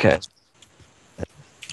Okay.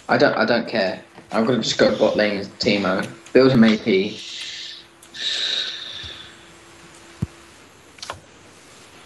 I don't. I don't care. I'm gonna just go bot lane as Teemo. Build him AP.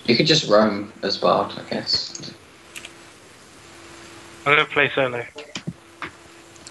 You could just roam as Bard, I guess. I'm gonna play solo.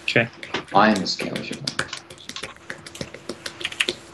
Okay. Iron scale was your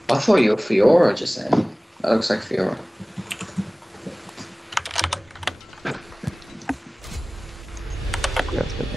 I thought you were Fiora just then. That looks like Fiora. That's good.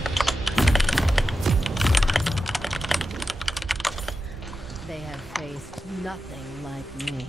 They have faced nothing like me.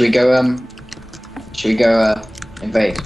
Should we go? Um. Should we go? Uh, invade.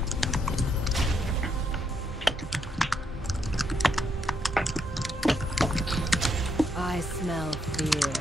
I smell fear.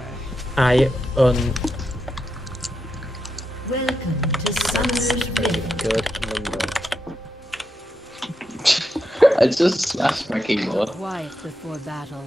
I un Welcome to Summoner's Rift. good number. I just smashed my keyboard. Quiet before battle.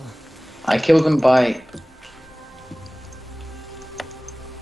I killed them by.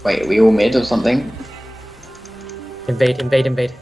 Wait, are we all mid or something? Invade, invade, invade.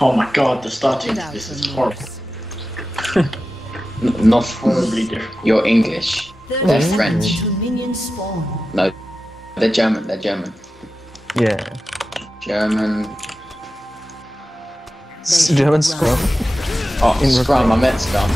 Oh my god, the starting to this is horrible. not Horribly difficult. You're English. They're Thirty French. seconds to minion spawn. No, they're German. They're German. Yeah. German. S- German scrum. Oh, In Scrum. I meant Scrum.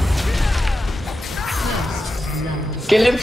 Kill him.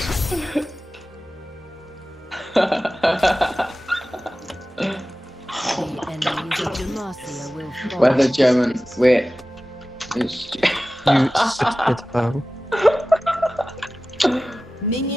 We're the German. We're. It's- You stupid hoe.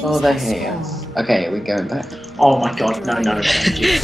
Oh, they're here. Okay, we're going back. Oh my god, no, no, thank you.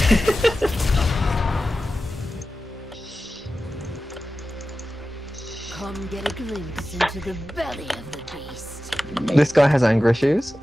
Come get a glimpse into the belly of the beast. This guy has anger issues.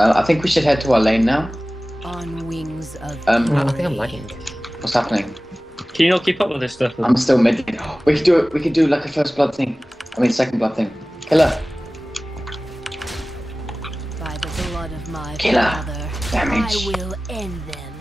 Uh, I think we should head to our lane now. On wings of Um, I think I'm lagging. what's happening? Can you not keep up with this stuff? I'm still mid. We could do it. We could do like a first blood thing. I mean, second blood thing. Killer. by the blood of my Killer. father. Damage. I will end them.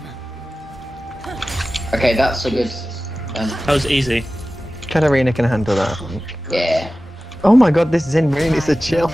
Okay, that's a good. Um, That was easy. Katarina can handle that. yeah. Oh my god, this Zen really is a chill.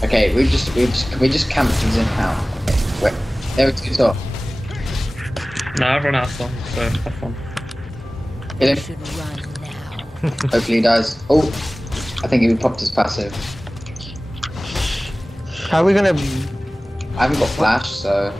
Know. Okay, we just we just can we just camp these in now? Okay, wait. There we go. No, I've run out of fun, so have fun. Kill You him. should run now. Hopefully he dies. Oh, I think he popped his passive. How are we gonna? I haven't got flash, so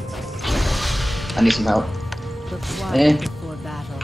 I need some help. Look Eh. wide before battle.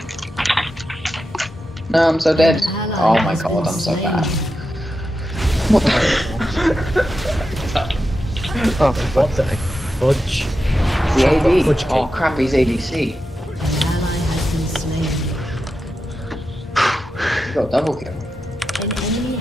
No, I'm so dead. Oh my god, I'm so bad. What the? Oh, fuck's sake. Fudge. The AD? Fudge Oh crap, he's ADC. An ally has been slain. He got double kill. An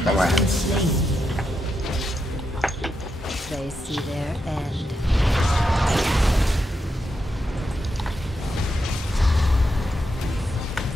Don't worry. has been slain. They see their end.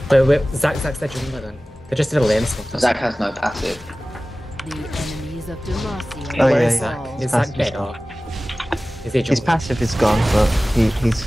Wait, wait, Zac, Zac's their jungler then. They just did a lane swap. Zac has no passive. The enemies of Demacia Oh, will yeah, Where is yeah. Zac? fall. Is Zac Passive dead or is he His passive is gone, but he, he's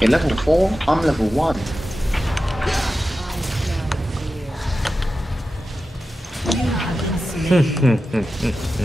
You're level 4? I'm level 1. I smell fear. You have been slain.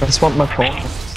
I just want my portals.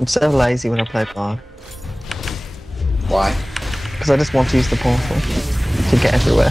I'm so lazy when I play bar Why? because I just want to use the portal to get everywhere.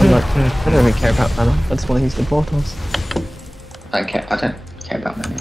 I'm like, hmm, I don't really care about mana. I just want to use the portals. I don't care. I don't care about money.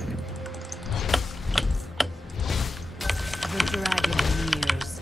The dragon nears.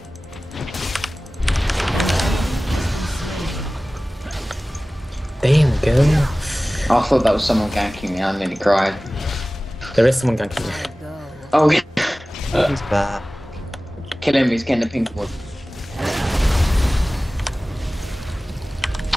Damn, girl. Oh, I thought that was someone ganking me. I nearly cried. There is someone ganking you. I go. Oh, yeah. He's bad. Kill him. He's getting the pink one.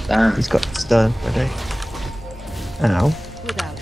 Damn. He's got stun ready. Ow. Without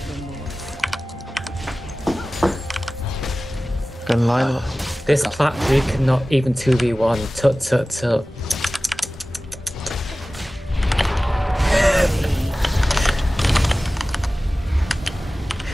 line up. This plat 3 cannot even 2v1. Tut tut tut.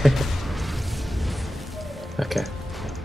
okay.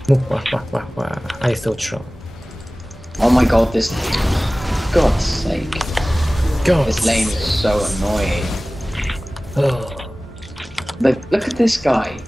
Wah, wah, wah, wah. I still try. Oh my god, this. God's sake. God. This lane is so annoying. Oh. Like, look at this guy.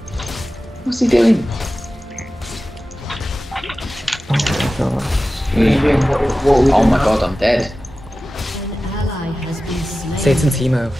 What's he doing? God. Oh my god, I'm dead. An ally has been slain. Satan Teemo.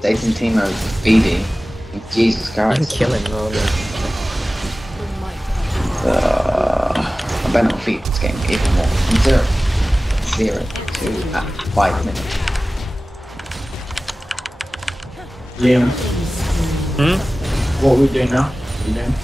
Satan Teemo, BD. Jesus I can Christ. kill him, oh no. Uh, I better not beat this game even more. From zero. Zero to uh, five minutes. Liam, Hmm? what are we doing now? What are we doing?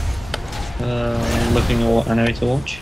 Uh, looking at what anime to watch.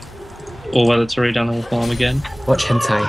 Or whether to read Animal Farm again. Watch hentai.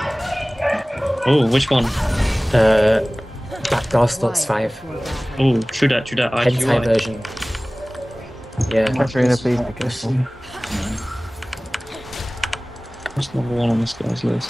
Oh, which one? Uh, Backdoor Sluts 5. Oh, true that, true that. Hentai IQI. version. Yeah. Katrina, please be careful. What's number one on this guy's list?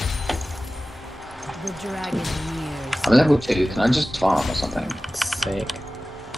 The dragon nears. I'm level two. Can I just farm or something? Sick.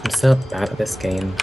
I'm so bad at this game.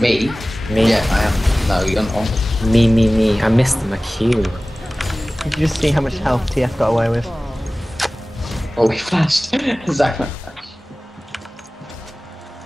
Me? Me, Yeah, I am. No, you're not. me, me, me. I missed my cue. Did you just see how much health TF got away with? Oh, he flashed. Zac went flash.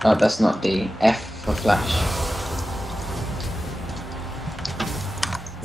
Oh, that's not the F for flash.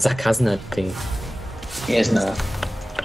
Zac has no thing. He has no.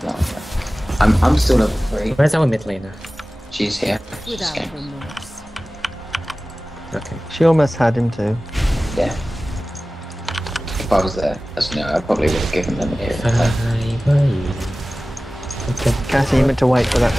no. I'm, I'm still level three. Where's our mid laner? She's here. She's Without game. remorse. Okay. She almost had him too. Yeah. If I was there, as you know, I probably would have given them a hero. If I you. Okay. Cassie, you meant to wait for that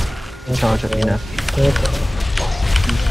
to charge up, you know. You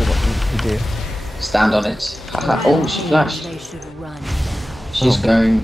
what you you do. Stand on it. Oh, she flashed. They should run. She's Oh. going.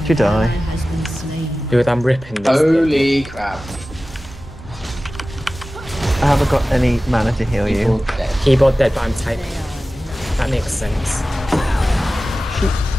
Did you die? Man has been. Dude, I'm ripping this. Holy crap. I haven't got any mana to heal you. Dead. Keyboard dead, but I'm typing. That makes sense.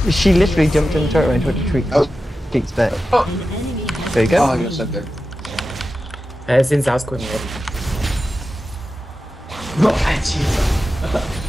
She, she literally jumped in the turret range, which treats, Oh. treats better. Oh. There you go. oh, you're so good. Uh, since I was going mid. Not Vegeta. If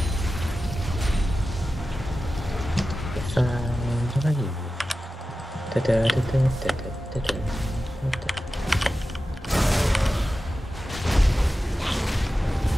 Da.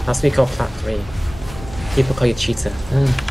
Last week off flat 3. People call you cheater. Ah.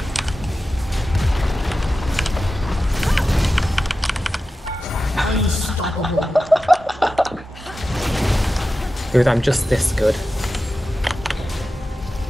Dude, I'm just this good.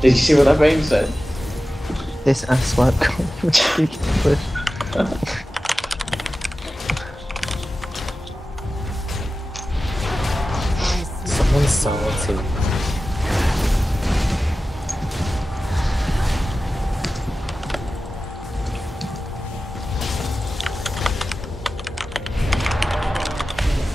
Did you see what that brain said? This ass swipe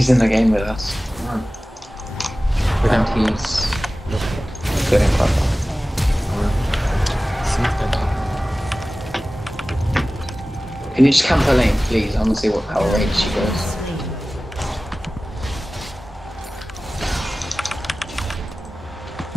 He's in the game with us. With And him. he's doing quite well. Can you just camp her lane, please? I want to see what how range she goes.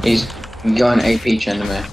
He's going AP Chandamere.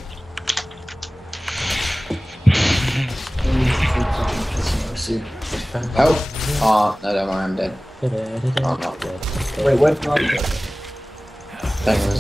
Help! Oh, no, don't worry, I'm dead. Oh, no. Wait, where did I go? Thank you,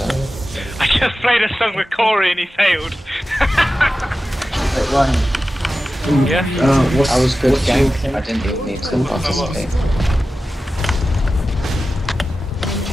I just played a song with Corey and he failed. Wait, Ryan. yeah? Uh, what's, I was good what's your gang. I didn't even need to participate. An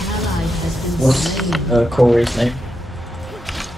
ally has been What's uh, Corey's name?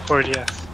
Corey, yes.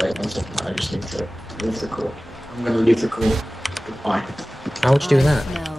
Wait one second, I just need to leave the call. I'm gonna leave the call. Goodbye. How would you do I that?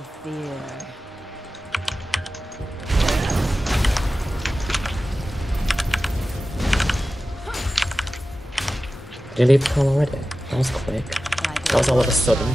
Did you leave the call already? That was quick. That was all of a sudden.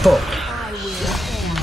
Fuck! I will end.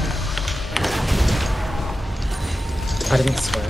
I didn't swear.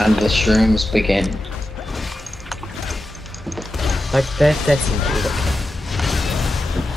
And the shrooms begin. Like, their, their team that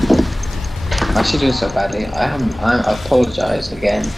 we I'm actually doing so badly. I am. I apologize again.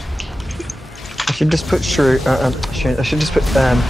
I should just put shrew. Uh, um, I, should, I should just put um,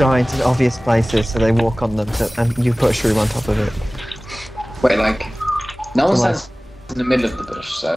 shrines in obvious places so they walk on them, so, and you put a shrew on top of it. Wait, like, no one stands in the middle of the bush, so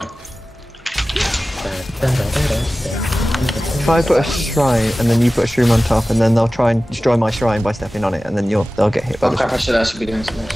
If I put a shrine and then you put a shroom on top, and then they'll try and destroy my shrine by stepping on it, and then you'll they'll get hit by oh the crap! I shrine. should actually be doing something.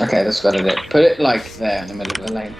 Okay, that's got it. Put it like there in the middle of the lane.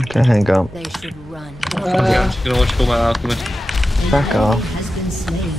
Okay, hang on. They should run. I'm just gonna watch Full Metal Alchemist. Back off. Has been slain.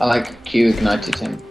I like Q ignited him.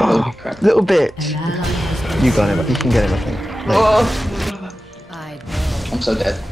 Oh, Holy crap! Little bitch. An ally has been You got him. You can get him, I think. No. Oh, I know. I'm so dead.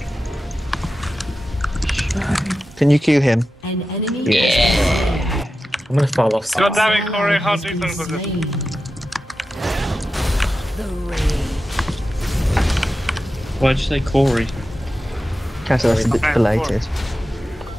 Can you cue him? An enemy I'm gonna fall off. God damn it, Corey, how do you been think Why'd you say Corey? Castle, that's a bit belated.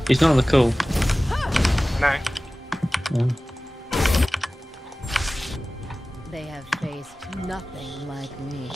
He's not on the call. No. They have faced nothing like me.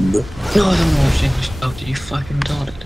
No, I don't watch English. Oh, did you fucking retarded?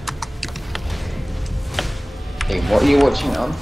Hey, what are you watching on?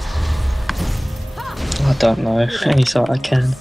I don't know. Any site I can.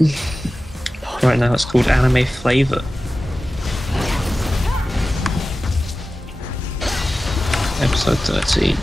right now it's called Anime Flavor. Episode 13.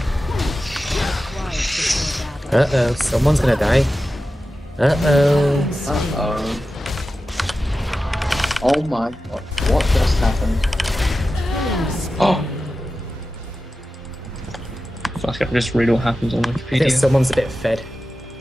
Quiet. Uh oh, someone's gonna die. Uh oh. Uh oh. Oh my god! What just happened? Oh, Fuck, I can just read what happens on I think someone's a bit fed.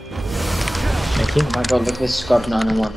Thank you. oh my god! Look at this scrub nine and one.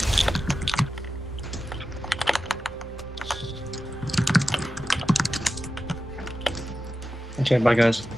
Okay, bye guys.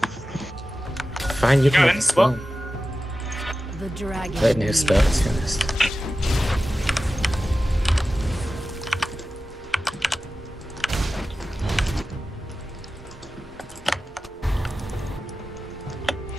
Fine, you can Go in. the spell. The dragon. I don't know leads. spell, to.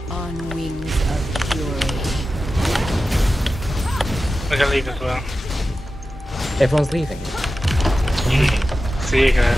On wings of fury. I'm gonna leave as well. Everyone's leaving. Hmm. See you guys.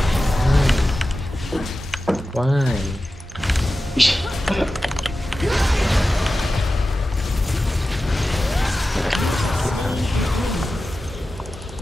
Why?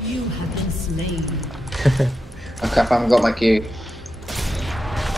You have been slain. Oh crap! I haven't got my Q.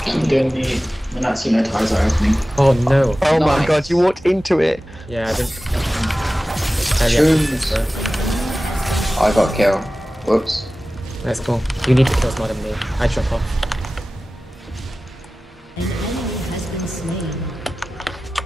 Keep doing the the Natsu no ties are opening. Oh no. Oh my Nice. god, you walked into it. Yeah, I didn't. I Shrooms. reacted to this, Oh, I got kill. Whoops. though. Let's go. You need to kill more than me. I drop off.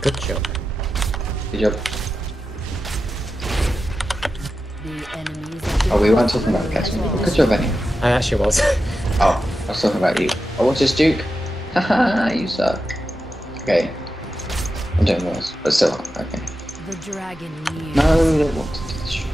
Good job. Good job. The enemies of Oh, we weren't talking about catching. Good job, anyway. I actually was. Oh, I was talking about you. Oh, what's this, Duke? Haha, you suck. Okay. I'm doing worse, but still, okay. the dragon knew. No, they want to do this.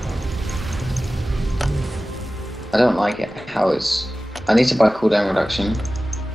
I don't like it. How is? I need to buy cooldown reduction.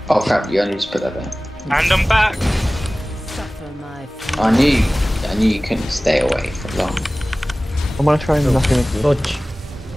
Oh crap! You only just put that there. And I'm back. Suffer my fury. I knew. I knew you couldn't stay away for long. I'm gonna try and oh, knock him. Fudge.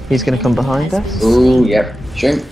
He's gonna come behind us. Ooh, yep. Shroom.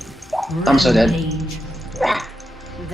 I'm so dead.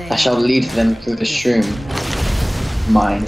I shall lead them through the shroom. Mine.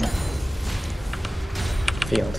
Field.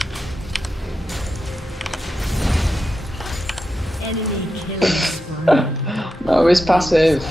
enemy killing spree. No, it's passive.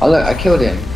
Oh look, I killed him.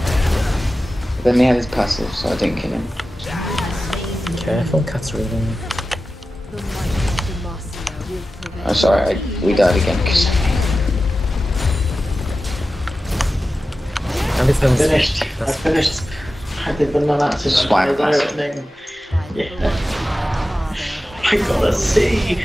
But then he had his passive, so I didn't kill him. Careful, Katarina. The might of Demacia will prevail. I'm sorry, I, we died again. Cause And it's no one's Finished. I That's finished. I did the Nanatsu no Swipe opening. Yeah. blood of my father. I gotta see.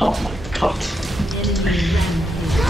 Oh my god. I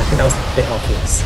think that was a bit obvious.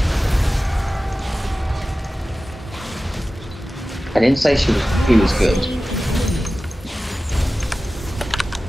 I didn't say she was. He was good.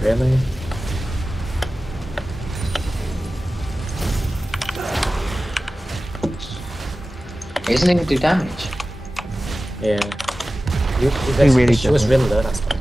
Really? He doesn't even do damage. Yeah. You, you He really she was doesn't. really low, that's why.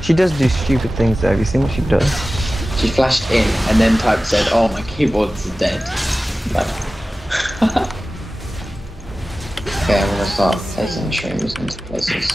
She does do stupid things though. Have you seen what she does? She flashed in and then typed said, "Oh, my keyboard's dead." Like, okay, I'm gonna start placing shrooms into places.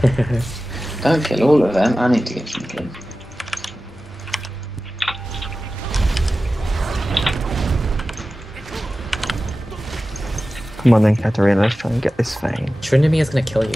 Don't kill all of them. I need to get some kills. Come on then, Katarina. Let's try and get this fame. Trinity is gonna kill you.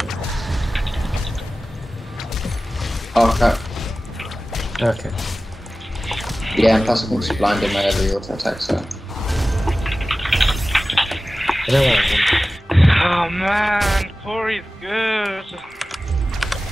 Oh crap! Okay. Yeah, and plus I think she's blinded my every auto attack, so You know what? Oh man, Corey's good.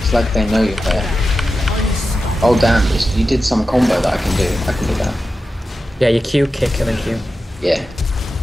it's like they know you're there. Oh damn! You did some combo that I can do. I can do that. Yeah, you Q, kick, and then Q. Yeah.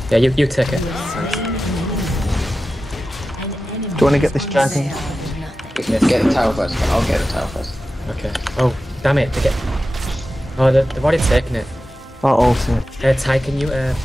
Yeah, you, you take it. Do you want to get this dragon? Get the tower first. I'll get the tower first. Okay. Oh, damn it. They get... Oh, they, they've already taken it. I'll ult it. Uh, Ty, can you, uh,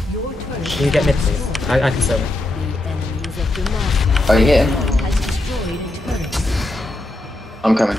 can you get mid, please? I, I can serve it. Oh, you hit him? I'm coming.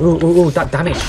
Ooh, ooh, ooh, that damage.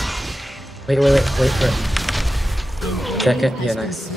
Wait, wait, wait, wait for it. Take it. Yeah, nice.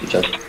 Good job.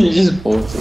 you just it.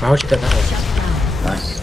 Why would you get that one? Nice.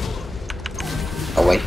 Oh wait.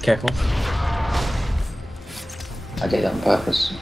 Careful. I did it on purpose.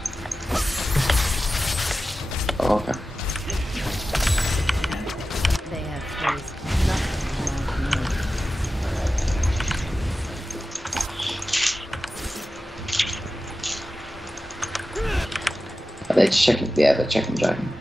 Yeah, they're checking dragon.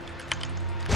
I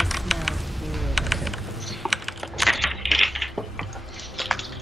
smell fear.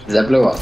Is that blue up?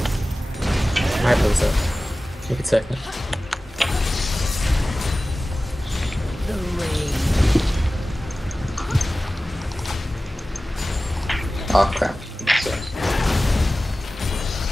I believe so. You can take it. Oh crap.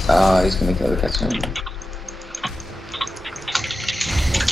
Ah, he's gonna kill the Katsune.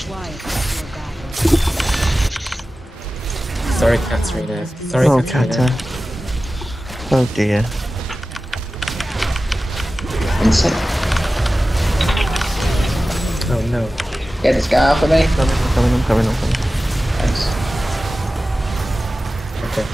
Quiet before battle. Sorry, Katarina. Sorry, oh, Katarina. Kata. Oh dear. Insane. Oh no. Get this guy off of me. Coming, I'm coming, I'm coming, I'm coming. Thanks. Okay.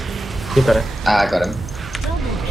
You got it. Ah, I got him.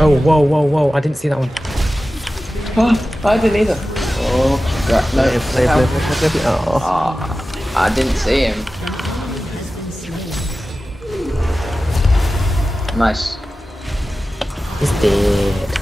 Oh, whoa, whoa, whoa. I didn't see that one. Oh, I didn't either. Oh, crap. No, Live, live, live, live, live, live. Oh. Ah, I didn't see him. Nice. He's dead.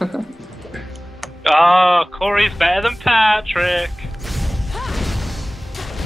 Ah, oh, Corey's better than Patrick.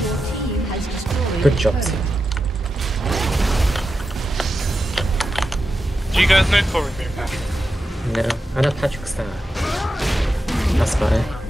Your team has destroyed Good job. Do you guys know Corey being Patrick? No, I know Patrick Star. That's about it.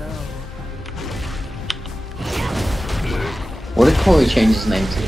What did Corey change his name to?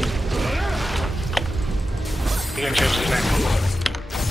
He didn't change his name.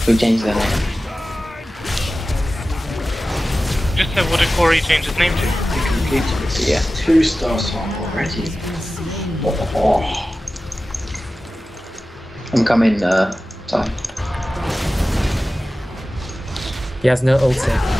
Who changed their name? Just said, what did Corey change his name to? Yeah. Two star song already. Oh, I'm coming, uh, Ty. He has no ulti.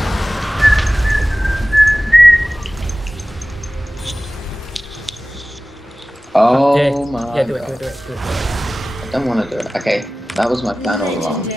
Oh yeah, my yeah, do it, do it, do it, do it. I don't want to do it. Okay, that was my plan all along.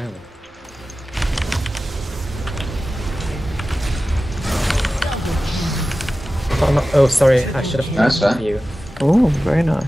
Oh. Oh, no, oh, sorry, I should have That's for you. Oh, very nice.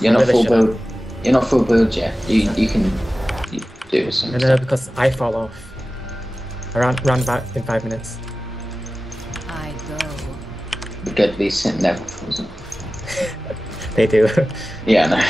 You're not Really full should have. build. You're not full build yet. You you can you do some. No, no, no, because I fall off. Around, round about in five minutes. I go. Good decent never frozen. They do. Yeah, no.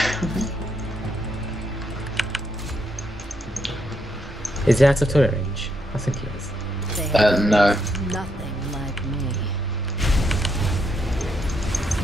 Is he out of turret range? I think he is. They Uh, no. nothing like me.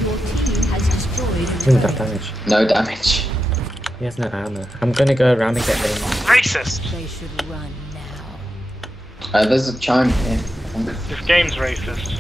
Your team has destroyed Doing that damage. No damage. He has no armor. I'm gonna go around and get him. Racist! They should run now. Uh, there's a chime here. This game's racist.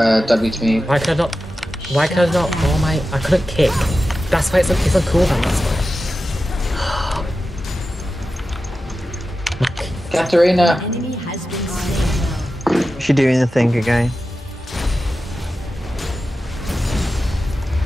Uh, W to me. Why could I not? Why could I not? Oh my! I couldn't kick. That's why it's on, it's on cooldown. That's why. Katarina! Enemy has been slain. Is she doing the thing again?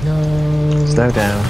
No. Slow down.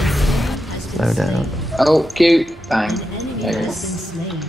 Slow down. Oh, cute! Bang. There it has is. been slain.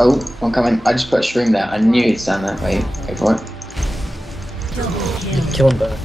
Oh, I'm coming. I just put a shroom there. I knew it'd stand there. Wait, wait for it. Double kill. Kill him both.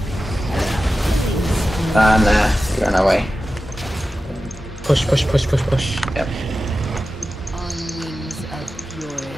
Ah, nah. You're on. Push, push, push, push, push. Yep. On wings of fury.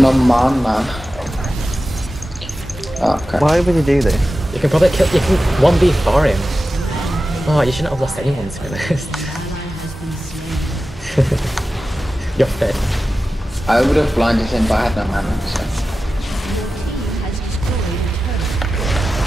No, man, man. Oh, crap. Why would you do this? You can probably kill. You can one v four him. Oh, you shouldn't have lost anyone to be honest. You're fed. I would have blinded him, but I had no mana, so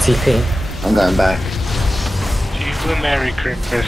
TP. I'm going back. To you a Merry Christmas.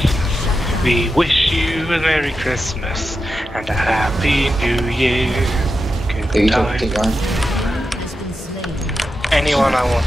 We wish you a Merry Christmas and a Happy New Year. Who you Good talking to. Ryan? Has been slain. Anyone I want.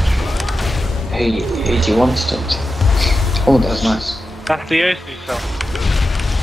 Who, you- who do you want to talk to? Oh, that was nice. That's the Osu song.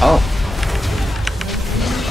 Oh.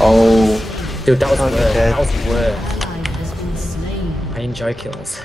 Oh. Dude, that was Oh, worth. That was worth. Ally has been slain. I enjoy kills.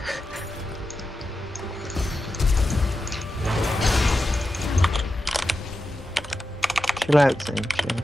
Chill out, Sam. Chill.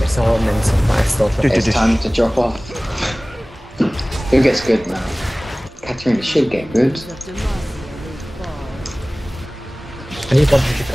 It's all mental, but I still Dude, It's dude, time to drop off. Who gets good now? Katarina should get good. The Demacia will fall. I need 100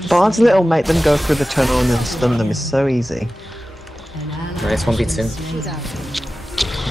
gold. Bard's little make them go through the tunnel and then stun them is so easy. Nice 1v2. without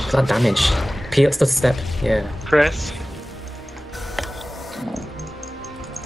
Look at that damage. Peel still step. Yeah. Chris?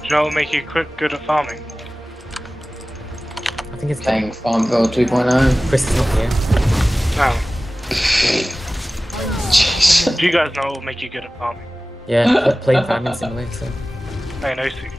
You know what will make you quick good at farming? I think it's Playing Farmville 2.0. Chris is not here. No. Jeez. Do you guys know what will make you good at farming? Yeah, pl- playing Farming Simulator. Playing Osu.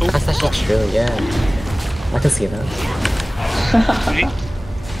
That's actually true, yeah. I can see that.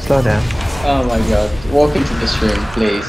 Slow down. Oh my god. Walk into this room, please.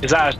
Is that a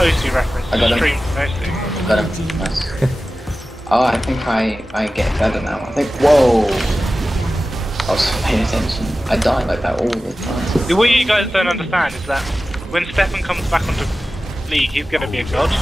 Osu reference? I got him. Stream Osu. Got him. Nice. oh, I think I, I get better now. I think. Whoa! I was paying attention. I die like that all the time. What you guys don't understand is that when Stefan comes back onto League, he's gonna be a god.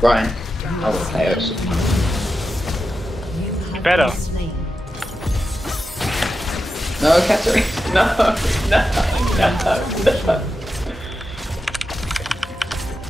Ryan, I will play Osu. Better. slain. No, Katarina. No, no, no, no.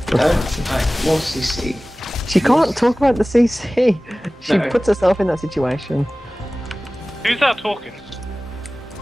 Don't. I, more CC. She can't talk about the CC. She No. puts herself in that situation. Who's that talking?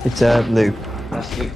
It's uh, loop. That's Luke.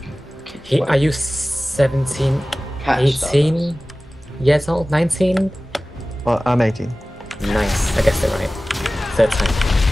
He, are you 17, Catch 18 years old? 19? Well, I'm 18. Nice. I guessed it right. Third time.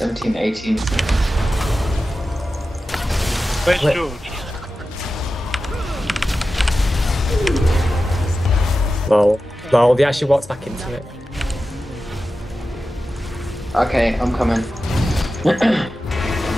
17, 18. Where's Wait. George? Lol. Lol, they actually walked back into it. Okay, I'm coming.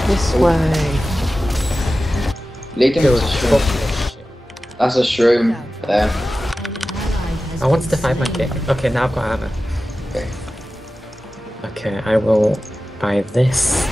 This oh. way. Lead him to it. shroom. That's a shroom there. An ally has I wanted to find my kick. Okay, now I've got armor. Okay. Okay, I will buy this.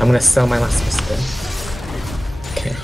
I'm gonna sell my last whisper. Okay.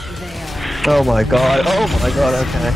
Oh my god. Oh my god. Okay.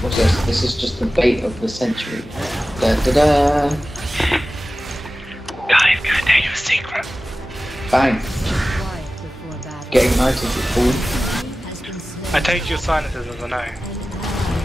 What's this? This is just the bait of the century. Da da da. Guys, can I tell you a secret? Bang. quiet before battle. Get ignited, you fool. Has been slain. I take your silences as a no.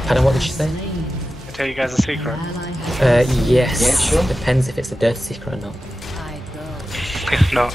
Pardon, what did she say? I tell you guys a secret. Uh, yes. Yeah, sure. Depends if it's a dirty secret or not. I. It's not.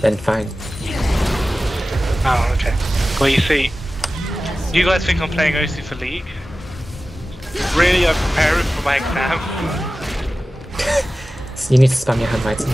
Then fine. Oh, okay. Well, you see, you guys think I'm playing OC for League? Really, I'm preparing for my exam. You need to spam your handwriting.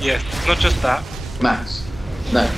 Yes, not just that. Maths. No.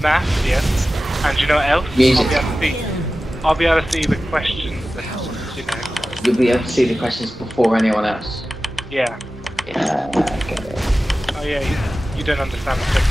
Math, yes. And you know what else? Music. I'll be able to see, I'll be able to see the questions. and, You know. You'll be able to see the questions before anyone else. Yeah. Yeah, I get it. Oh yeah. You, you don't understand the trick.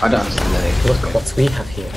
I don't understand that. Look what we have here.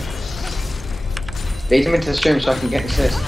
Lead him into the stream so I can get assist.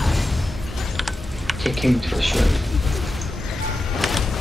Kick him to the stream.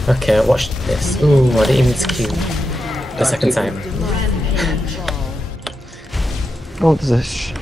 Okay, I watch this. Ooh, I didn't even queue. The second time. Oh, there's a sh-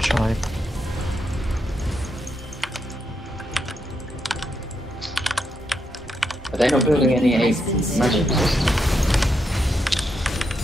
chime. Are not building any A magic systems?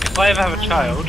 If I ever have a child,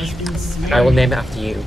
I will name it after you.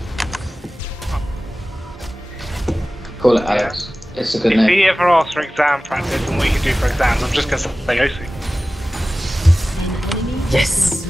Call it Alex. It's a good if name. he ever asks for exam practice and what you can do for exams, I'm just gonna say OC. Yes!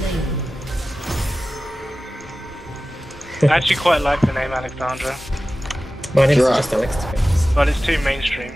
I actually quite like the name Alexandra, My name's Giraffe. just Alex to but it's too mainstream.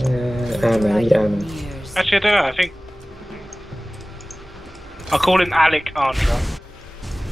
Uh, Anna, yeah, Anna. Years. Actually, I don't know. I think I'll call him Alec Andra.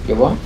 You what?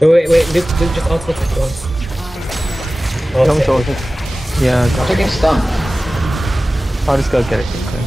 no, wait, wait, Luke, Luke just auto attack once. Oh, Don't shit. talk. Yeah, I think it's done. I'll just go get it quickly.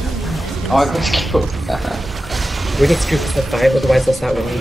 Oh, I got killed. We need to group the fight, otherwise they'll start winning.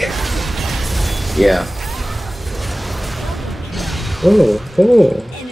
yeah. Ooh, ooh.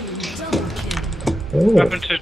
Ooh. happened to?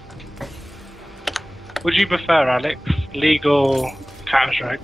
Would you prefer Alex, legal Counter Strike?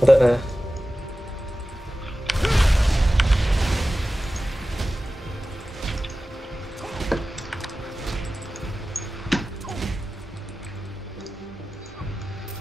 I don't know.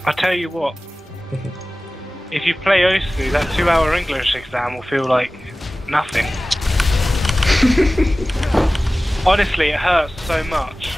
I tell you what. if you play OSU, that two-hour English exam will feel like nothing. Honestly, it hurts so much.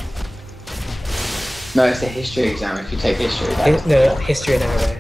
No, it's a history exam. If you take history, Hi- that. No, history and RS.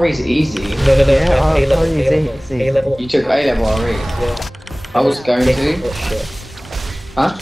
RE's easy. No, no, no, Yeah, A level, A easy, level. A level. You took A level RE. Yeah. I was going to. Oh. Huh?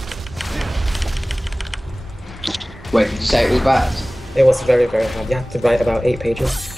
Wait, did you say it was bad? It was very, very hard. You had to write about eight pages.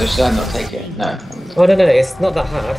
So should I not take it? No. Oh no, no, it's not that hard.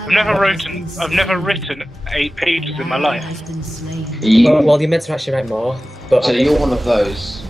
I've never written. I've never written eight pages in my life. Has been slain. You, Well, well, you're meant to actually write more, but so I, you're one of those.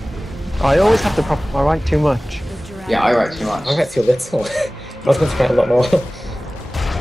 I always have to prop. I write too much. Yeah, I write too much. I write too little. I was going to write a lot more.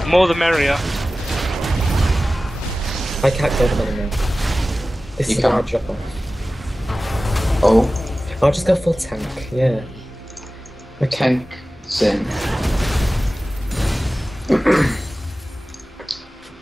More the merrier. I can't kill them anymore. This You is where I can't. drop off. Oh, I'll just go full tank, yeah. Okay. tank sin.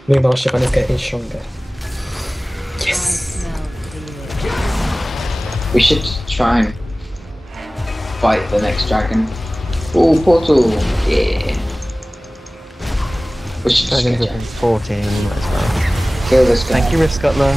Meanwhile, Siobhan is getting stronger. Yes! We should try and fight the next dragon. Oh, portal! Yeah. We should just Dragons get within 14. We might as well. kill this guy. Thank you, Rift Scuttler.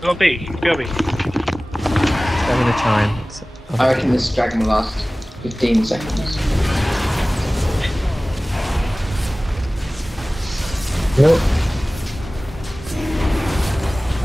Go B. Go B. Seven a chime. It's- I reckon this dragon will last 15 seconds. No,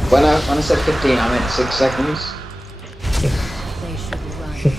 When I, when I said 15, I meant 6 seconds. They should run.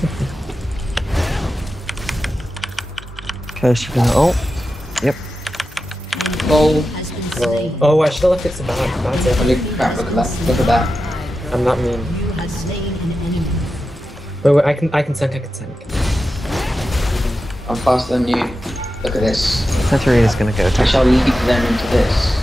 Okay, she can. Oh, Lol. Oh. Has. Oh, I should have left it to back. That's it. Holy crap, look at that. Look at that. I'm not mean. Wait, wait, I can, I can tank, I can tank. I'm faster than you. Look at this. Katarina's gonna go I shall lead them into this.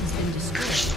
Has been destroyed.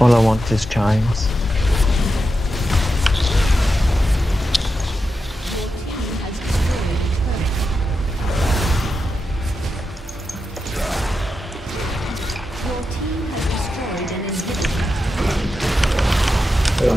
All I want is chimes.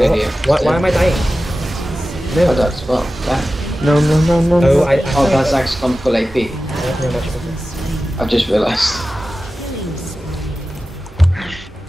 An. Why, why am I dying? Oh, No. that's well. That. No, no, no, no, Oh, no. I. I Oh, that's actually gone full AP. I have no magic weapons. I've just realised.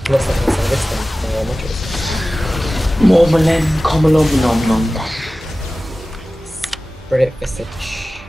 Looks like I'm this thing. No magic weapons. Mormalen, Comalom, nom nom. Spirit Visage.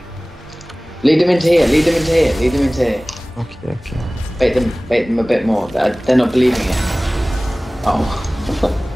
Lead them into here. Lead them into here. Lead them into here. Okay, okay. Bait them. Bait them a bit more. They're, they're not believing it. Oh.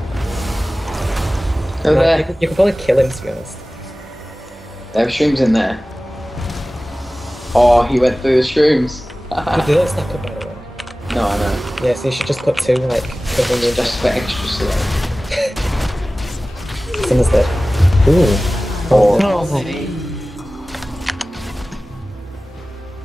Go Uh, you, there. could, you could probably kill him to be honest. There are shrooms in there. Oh, he went through the shrooms. But they don't stack up by the way. no, I know. Yeah, so you should just put two, like, covering the Just for extra slow. Someone's dead. Ooh. Oh. No.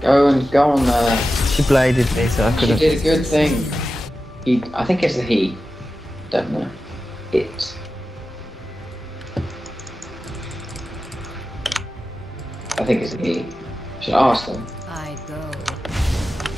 Go and go on there. She bladed me, so I couldn't. She did a good thing. He, I think it's a he. Don't know. It. I think it's a he. Should I ask them? I go.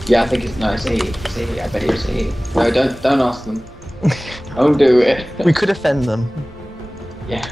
Yeah, I think it's no, it's a he. It's a he. I bet it's a he. No, don't don't ask them. don't do it. We could offend them. yeah.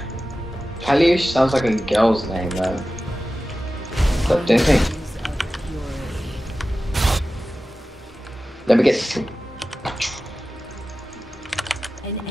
Kaliush sounds like a girl's name though. But do you think? Let me get. An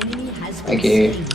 enemy has Thank been you. slain.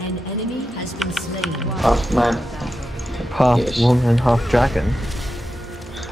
An enemy has been slain. Half man. Half Yes. woman, half dragon.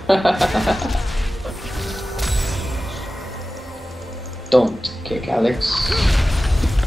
Don't kick Alex.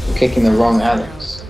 You're kicking the wrong Alex.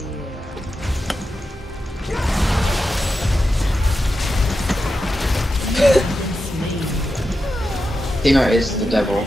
Teemo is the devil.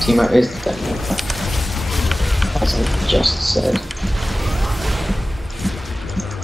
Teemo is the devil. As I just said.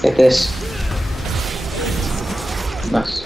Get this. Nice.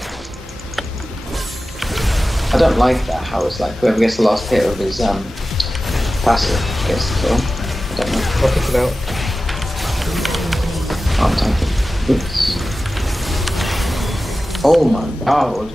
I don't like that, how it's like whoever gets the last hit of his um, passive gets the kill. I don't know. I'll kick him out. I'm tanking. Oops. Oh my god.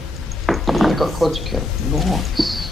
I got quadra kill. Nice.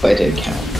But it didn't count.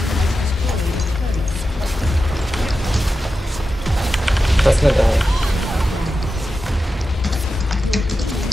That's gonna die.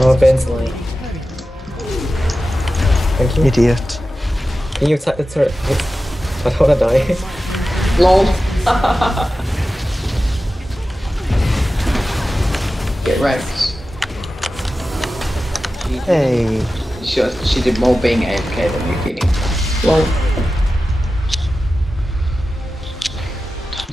Oh, Ben's lying. Thank you. Idiot. Can you attack the turret? I don't wanna die. LOL. Get wrecked. Hey. She, she did more being AFK than you feeding. LOL.